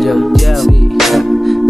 ya yo, sí,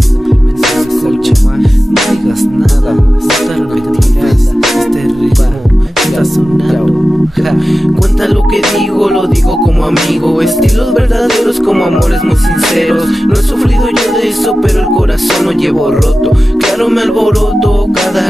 simplemente escucha, no digas nada, esta repetirás este ritmo, está sonando, ja. cuenta lo que digo, lo digo como amigo, estilos verdaderos como amores muy sinceros, no he sufrido yo de eso, pero el corazón lo llevo roto, claro me alboroto,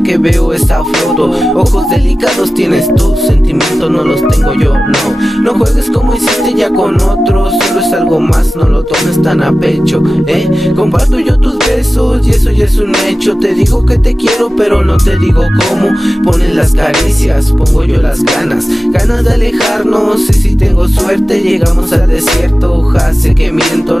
que veo esta foto. Ojos delicados tienes tú, sentimientos no los tengo yo, no. No juegues como hiciste ya con otros, solo es algo más, no lo tomes tan a pecho Eh, comparto yo tus besos y eso ya es un hecho. Te digo que te quiero pero no te digo cómo. Ponen las caricias, pongo yo las ganas. Ganas de alejarnos y si tengo suerte llegamos al desierto. Ja, sé que miento,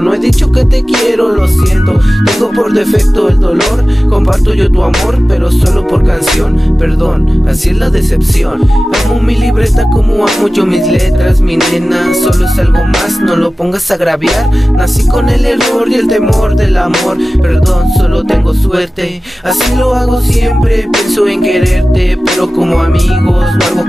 no he dicho que te quiero, lo siento. Tengo por defecto el dolor, comparto yo tu amor Pero solo por canción, perdón, así es la decepción. Amo mi libreta como amo yo mis letras Mi nena, solo es algo más, no lo pongas a agraviar. Nací con el error y el temor del amor Perdón, solo tengo suerte. Así lo hago siempre, pienso en quererte Pero como amigos, no algo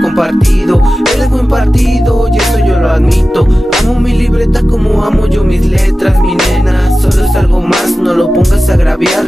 compartido. Eres buen partido y eso yo lo admito. Amo mi libreta como amo yo mis letras Mi nena, solo es algo más, no lo pongas a agraviar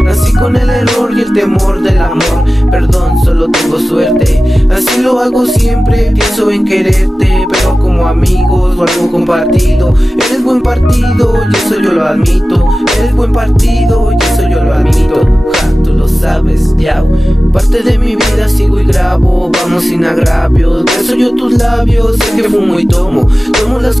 con el error y el temor del amor. Perdón, solo tengo suerte. Así lo hago siempre, pienso en quererte Pero como amigos o algo compartido. Eres buen partido y eso yo lo admito. Eres buen partido y eso yo lo admito. Ja, tú lo sabes, ya Parte de mi vida sigo y grabo Vamos sin agravios. Beso yo tus labios, sé que fumo y tomo. Tomo las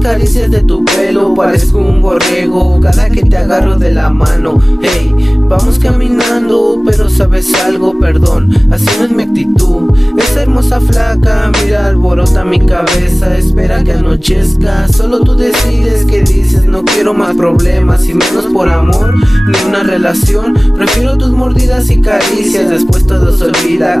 caricias de tu pelo Parezco un borrego Cada que te agarro de la mano Hey, vamos caminando Pero sabes algo, perdón Así no es mi actitud Esa hermosa flaca, mira alborota mi cabeza Espera que anochezca Solo tú decides que dices No quiero más problemas y menos por amor Ni una relación. Prefiero tus mordidas y caricias Después todo se olvida.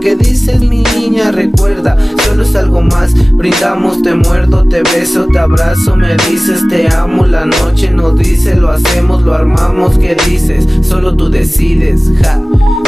¿Qué dices mi niña? Recuerda Solo es algo más. Brindamos, te muerdo, te beso, te abrazo Me dices te amo. La noche nos dice Lo hacemos, lo armamos. ¿Qué dices? Solo tú decides Ja.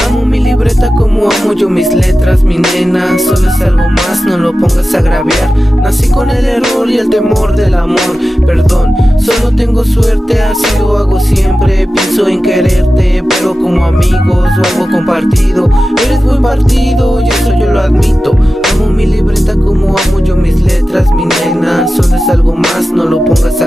Amo mi libreta como amo yo mis letras Mi nena. Solo es algo más No lo pongas a agraviar. Nací con el error y el temor del amor. Perdón Solo tengo suerte Así lo hago siempre. Pienso en quererte Pero como amigos o algo compartido. Eres buen partido Y eso yo lo admito. Amo mi libreta como amo yo mis letras Mi nena. Solo es algo más No lo pongas a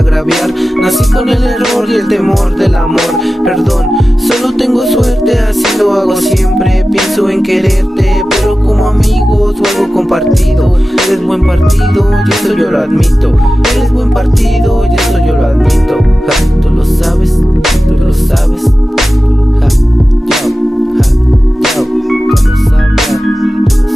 agraviar. Nací con el error y el temor del amor. Perdón o algo compartido Eres buen partido Y eso yo lo admito. Eres buen partido Y eso yo lo admito. Tú lo sabes